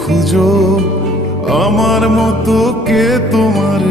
খুঁজো। আমার মতো কে তোমার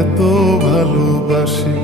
এত ভালোবাসে?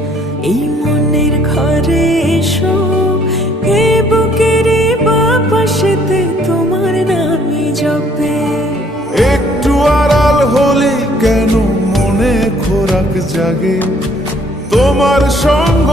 এই মনের ঘরে এসো এই বুকের বাপাশেতে তোমার নামই জপে। একটু আড়াল হলে কেন মনে খোরাক জাগে? তোমার সঙ্গ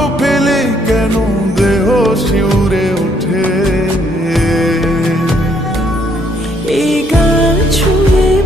এই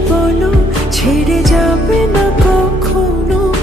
বলো, ছেড়ে যাবে না কখনো।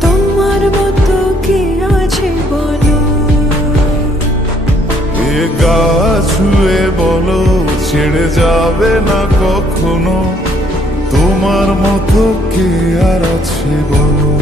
তোমার মতো কে আছে বলো? এ গা বলো, ছেড়ে যাবে না কখনো। তোমার মতো কে আর আছে বলো?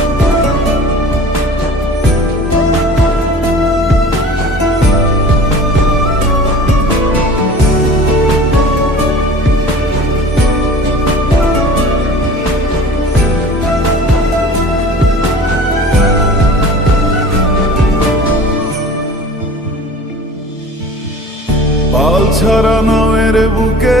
পাল ছাড়া নামের বুকে